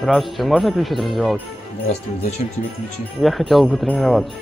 Здравствуйте, можно ключи от раздевалки? Здравствуй, зачем тебе ключи? Я хотел бы тренироваться.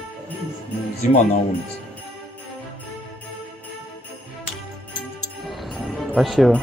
Ну, зима на улице. Спасибо.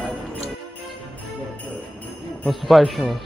Наступающим вас.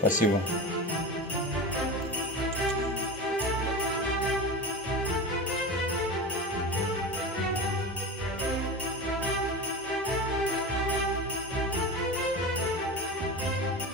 Спасибо.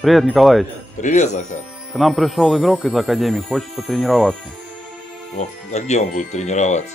Привет, Николаевич. Привет, Захар. К нам пришел игрок из Академии, хочет потренироваться. О, а где он будет тренироваться?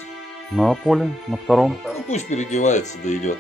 На поле, на втором. Ну пусть переодевается, да идет.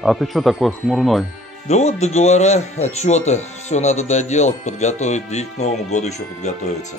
А ты что такой хмурной? Да вот договора, отчеты, все надо доделать, подготовить, да и к Новому году еще подготовиться.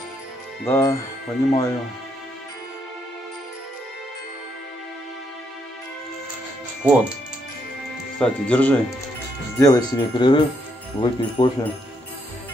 Да, понимаю. Вот. Кстати, держи. Сделай себе перерыв, выпей кофе,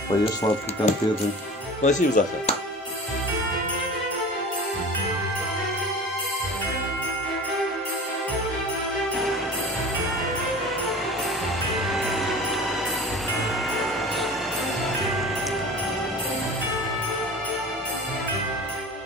поешь сладкие конфеты. Спасибо, Захар.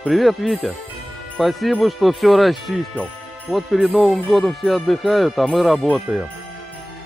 Привет, Витя. Спасибо, что все расчистил. Вот перед Новым годом все отдыхают, а мы работаем.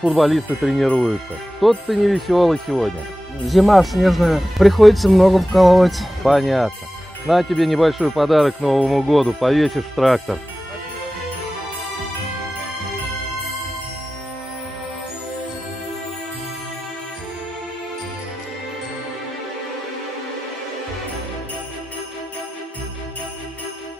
Футболисты тренируются. Что-то ты не веселый сегодня. Зима снежная, приходится много вкалывать. Понятно. На тебе небольшой подарок к Новому году, повесишь в трактор.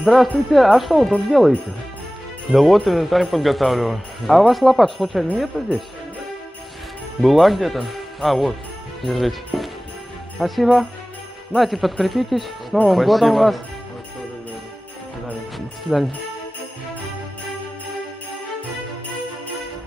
Здравствуйте, а что вы тут делаете? Да вот инвентарь подготавливаю. А у вас лопат случайно нету здесь? Была где-то? А, вот, держите. Спасибо. Нате, подкрепитесь. С Новым Спасибо. годом вас. До свидания.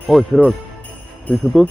Ой, Серег, ты еще тут?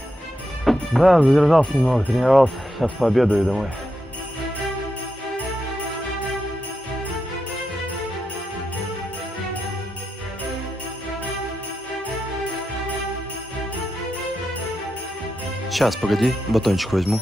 Да, задержался немного, тренировался. Сейчас пообедаю и домой. Сейчас, погоди, батончик возьму.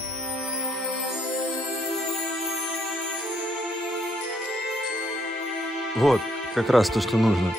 Вот, как раз то, что нужно.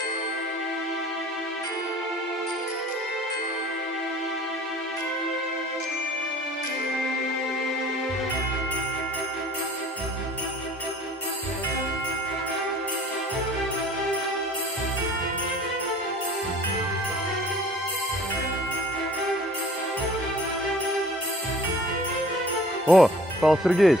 О, Павел Сергеевич.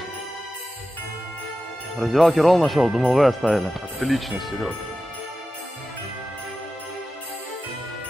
В раздевалке ролл нашел, думал, вы оставили. Отлично, Серег.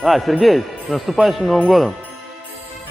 А, Сергей, с наступающим Новым годом.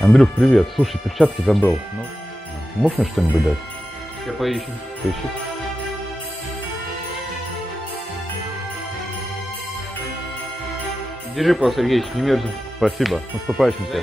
Андрюх, привет. Слушай, перчатки забыл. Ну, можешь мне что-нибудь дать? Я поищу. Поищи. Держи, Павел Сергеевич, не мерзни. Спасибо. Наступающим тебя.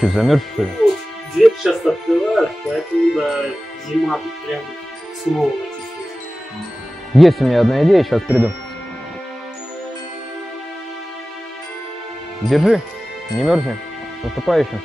Че, замерз, что ли? Дверь сейчас открывают, поэтому да, зима тут прям снова почувствуется. Есть у меня одна идея, сейчас приду. Держи, не мерзни. Наступающим.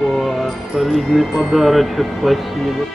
О, солидный подарочек, спасибо.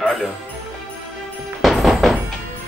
Алло.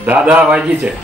Да-да, войдите.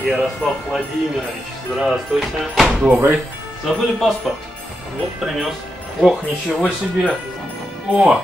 Ярослав Владимирович, здравствуйте. Добрый. Забыли паспорт? Вот принес. Ох, ничего себе. О,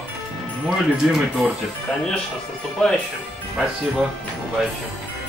мой любимый тортик. Конечно, с наступающим. Спасибо. Удачи. Напи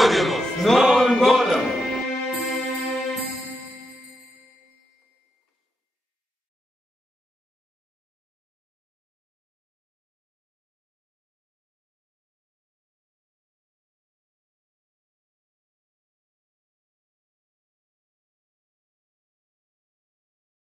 за Родину! С Новым годом!